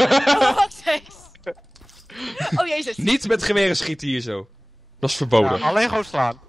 Oh, eens. Oh jezus. Niet met geweren schieten hier zo. Dat is verboden. Ja, alleen gewoon slaan.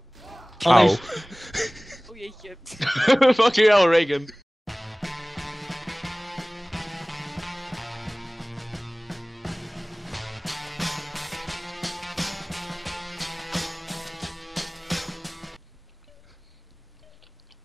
Auw. Oh jeetje. Fucking hell, Reagan.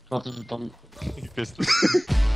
Wat is het dan? Ik wist het.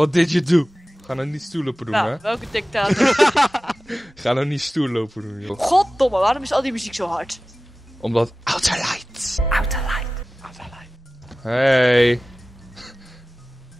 What did you do? Ga nou niet stoel lopen doen, hè? Nou, welke dictator? Ga nou niet stoel lopen doen, joh. Goddomme, waarom is al die muziek zo hard? Omdat... Outer light. Hey.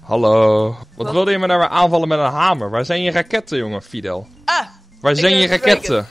Hallo. Wat Wat? wilde je me nou weer aanvallen met een hamer? Waar zijn je raketten, jongen, Fidel? Ah, Waar zijn je raketten?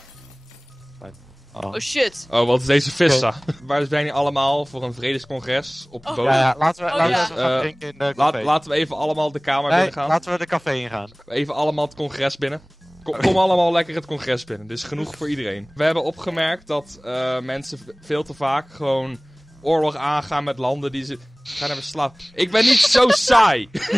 Oh shit. Oh, wat is deze vissa? Waar zijn jullie allemaal voor een vredescongres op de Oh, bodem? Ja, ja, laten we, Oh, laten we ja. even Eh, drinken in de Laat, laten we even allemaal de kamer nee, binnen gaan. laten we de café ingaan. Even allemaal het congres binnen. Kom, kom allemaal lekker het congres binnen. Dit is genoeg voor iedereen. We hebben opgemerkt dat eh, mensen veel te vaak gewoon oorlog aangaan met landen die ze... Gaan even slapen. Ik ben niet zo saai!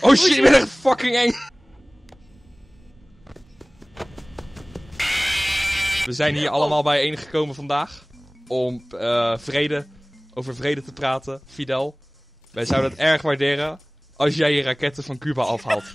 oh shit, ik ben echt fucking eng! We zijn hier allemaal bijeengekomen vandaag om eh, vrede, over vrede te praten. Fidel, wij zouden het erg waarderen als jij je raketten van Cuba afhaalt.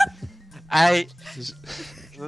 Ei. Dus-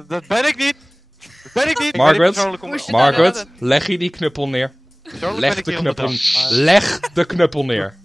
Dat- ben ik niet. Dat ben ik niet. Margaret? Ik ben niet Margaret, leg je die knuppel neer. Leg de knuppel, leg de knuppel neer.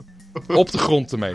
Op de grond ermee.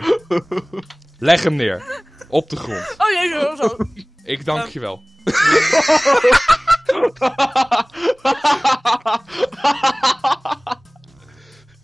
Leg hem neer. Op de grond. Oh jezus, oh, zo. Ik dank je wel.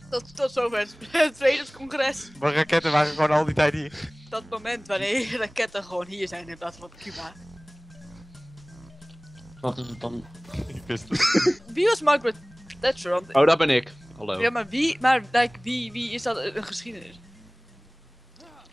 Tot, tot zover het, het vredescongres. Mijn raketten waren gewoon al die tijd hier. Dat moment wanneer raketten gewoon hier zijn in plaats van op Cuba. Wat is het dan? Ik wist het. Wie was Margaret Thatcher? Want- Oh, dat ben ik. Hallo. Ja, maar wie, maar like, wie, wie is dat een geschiedenis?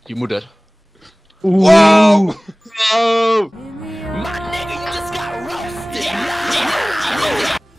Je moeder. Wow!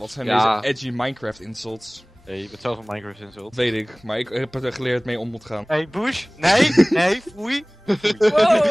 Wat zijn Ja. deze edgy Minecraft insults? Nee, je bent zelf een Minecraft insult. Weet ik, maar ik heb er geleerd mee om moet gaan. Hey, Bush? Nee, nee, foei. Wow.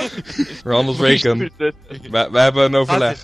Ronald Reagan, we, we hebben een overleg.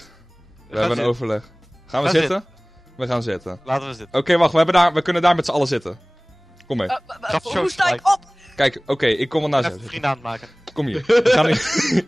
We hebben een overleg. Gaan we zitten? We gaan zitten. Laten we zitten. Oké, wacht, we, hebben daar, we kunnen daar met z'n allen zitten. Kom mee. Uh, wa- wa- Grap hoe sta ik op? Kijk, oké, ik kom wel naar zitten. vrienden aan het maken. Kom hier. We gaan nu...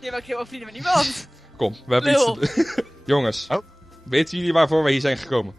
Je maakt helemaal vrienden met niemand. Kom, we hebben Lul. iets te... Jongens, Oh. Weten jullie waarvoor we hier zijn gekomen?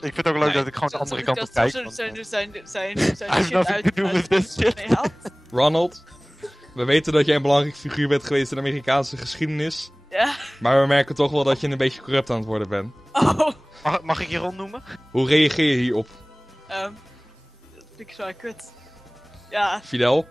Ik vind het ook leuk Nee. dat ik gewoon de andere kant op kijk. zijn, zijn, eh, zijn, zijn, zijn, zijn I have shit uit, uit-. Ronald, we weten dat jij een belangrijk figuur bent geweest in de Amerikaanse geschiedenis. Ja. Maar we merken toch wel dat je een beetje corrupt aan het worden bent. Oh. Mag, mag ik je rond noemen? Hoe reageer je hierop? ehm dat vind ik zwaar kut. Ja. Fidel?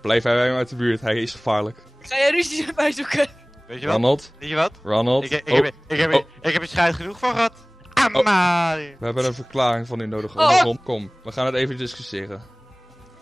Blijf hij bij hem uit de buurt, hij is gevaarlijk. Ga jij ruzie met mij zoeken? Weet je wat? Ronald? Weet je wat? Ronald? Ik, ik, Oh, heb, ik, heb, Oh. ik heb er strijd genoeg van gehad. Amai. we hebben een verklaring van u nodig. Oh. Kom, kom, we gaan het even discussiëren.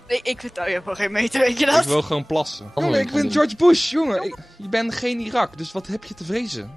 Nee, ik vertrouw je voor geen meter, weet je dat? Ik wil gewoon plassen. Jongen, ik ben George Bush, jongen. Ik- je bent geen Irak, dus wat heb je te vrezen?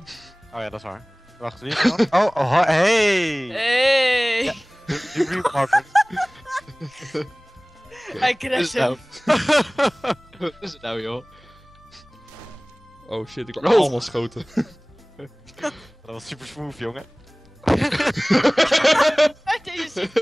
Oh ja, dat is waar. Wacht, wie is? Oh, oh, hey. Hey. Ja. Margaret. Hij crasht nou? hem. Wat is het nou, joh? Oh shit, ik word Oh. allemaal schoten. Dat was super smooth, jongen.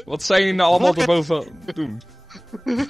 Wat zijn jullie nou allemaal erboven doen?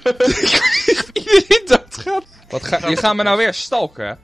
Iedereen doodgaat. Wat ga, je gaat me nou weer stalken, hè?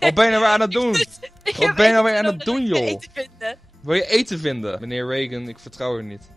Wat ben je nou weer aan het doen? Wat heb ben je nou weer aan het doen, joh? eten te vinden. Wil je eten vinden? Meneer Reagan, ik vertrouw u niet.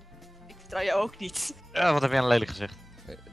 Ik vertrouw jou ook niet. Ja, wat heb jij aan lelijk gezegd?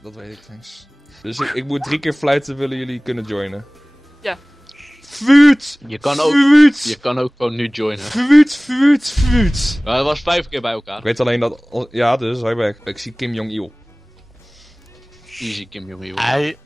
Dat weet ik thanks. Dus ik, ik moet drie keer fluiten, willen jullie kunnen joinen? Ja. Vuut! Je kan ook, je kan ook gewoon nu joinen. Vuut, vuut, vuut! Maar het was vijf keer bij elkaar. Ik weet alleen dat... Ja, dus, hij back. Ik zie Kim Jong-il. Easy, Kim Jong-il. Hij...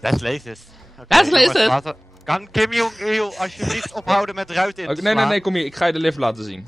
That's jongens, racist. laten- Kan Kim Jong-il alsjeblieft ophouden met ruiten in Oké, te nee, nee, nee, kom hier. Ik ga je de lift laten zien.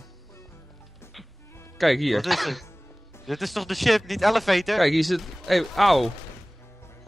Kijk hier. Wat is het? Dit is toch de ship, niet elevator? Kijk, hier zit... Hey, auw.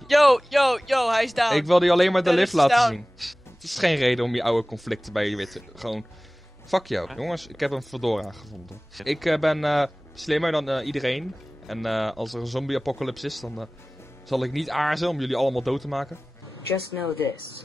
Yo, yo, yo, hij is down. Ik wil die alleen maar de lift laten down. zien. Het is geen reden om je oude conflicten bij je weer te... Gewoon... Fuck jou. Jongens, ik heb een fedora gevonden. Ik eh, ben eh, slimmer dan eh, iedereen. En eh, als er een zombie-apocalypse is, dan zal ik niet aarzelen om jullie allemaal dood te maken. Just know this.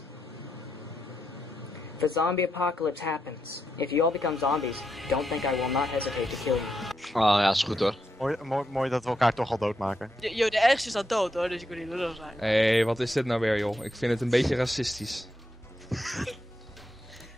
If a zombie apocalypse happens, if you all become zombies, don't think I will not hesitate to kill you. Ah ja, is goed hoor. Mooi, mooi, mooi dat we elkaar toch al doodmaken. Yo, yo, de ergste is al dood hoor, dus ik wil niet lullig zijn. Hé, hey, wat is dit nou weer, joh? Ik vind het een beetje racistisch.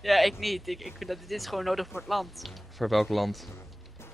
Ja, ik niet. Ik, ik vind dat dit is gewoon nodig voor het land. Voor welk land?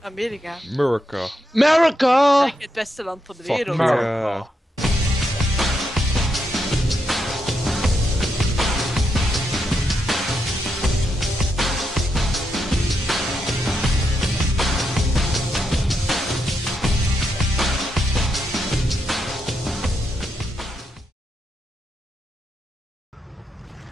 Amerika. America. America! Eigenlijk het beste land van de Fuck wereld. America.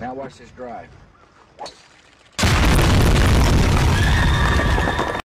Now watch this drive.